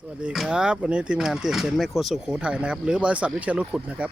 สวัสดีครับ วันนี้ทีมงานเตียเจนแมคโครสุโขทัยนะครับ หรือบริษัทวิเชียรรถขุดนะครับ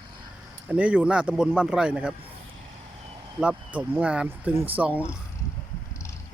อันนี้อยู่หน้าตำบลบ้านไร่นะครับ รับถมงานถึงซอง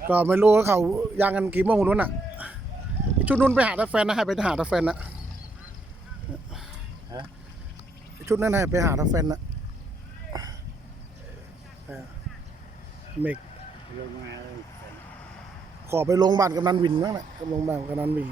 ก็ไม่รู้ว่าเขายางกันกี่โมงนู้นอะไอ้ชุดนู้นไปหาตาแฟนนะให้ไปหาตาแฟนนะไอ้ชุดนั้นให้ไปหาตาแฟนนะเออเมกลงมาเลยขอไปโรงพยาบาลกำนันวินบ้างนะโรงพยาบาลกำนันวิน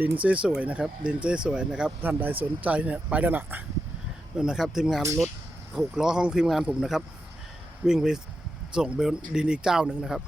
ดินสวยๆนะครับ ดินสวยๆนะครับ ท่านใดสนใจเนี่ยไปแล้วนะนั่นนะครับทีมงานรถหกล้อห้องทีมงานผมนะครับ วิ่งไปส่งเบลดินอีกเจ้าหนึ่งนะครับ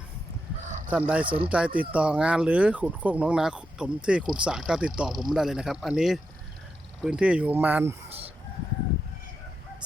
ท่านใดสนใจติดต่องานหรือขุดโคกหน้องนาผมที่ขุดสระก็ติดต่อผมได้เลยนะครับ อันนี้พื้นที่อยู่ประมาณ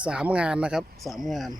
สามงานนะครับสามงาน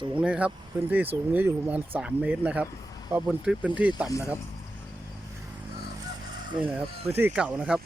สูงนี่ครับ พื้นที่สูงนี้อยู่ประมาณสามเมตรนะครับเพราะพื้นที่พื้นที่ต่ำนะครับ นี่นะครับพื้นที่เก่านะครับ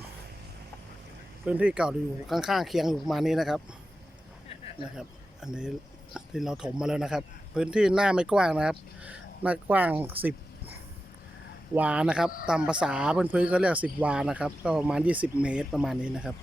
พื้นที่เก่าอยู่ข้างๆเคียงอยู่ประมาณนี้นะครับนะครับ อันนี้ที่เราถมมาแล้วนะครับ พื้นที่หน้าไม่กว้างนะครับ หน้ากว้างสิบวานะครับตามภาษาเพื้นๆก็เรียกสิบวานะครับ ก็ประมาณยี่สิบเมตรประมาณนี้นะครับ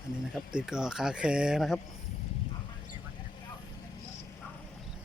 อันนี้นะครับติดกับคาแคร์นะครับ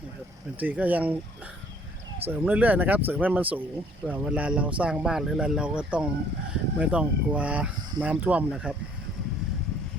นะครับพื้นที่ก็ยัง เสริมเรื่อยๆนะครับ เสริมให้มันสูงเพื่อเวลาเราสร้างบ้านหรืออะไรเราก็ต้องไม่ต้องกลัวน้ำท่วมนะครับ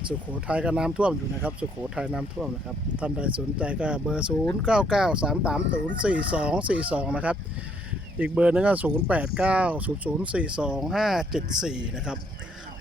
สุโขทัยก็น้ำท่วมอยู่นะครับ สุโขทัยน้ำท่วมนะครับท่านใดสนใจก็เบอร์ 0 9 9 3 3 0 4 2 4 2 นะครับ อีกเบอร์หนึงก็0 8 9 0 0 4 2 5 7 4 นะครับ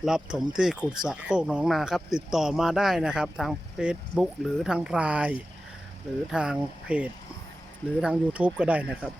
รับถมที่ขุดสะโคกหนองนาครับ ติดต่อมาได้นะครับ ทาง Facebook หรือทางไลน์หรือทางเพจ หรือทาง YouTube ก็ได้นะครับ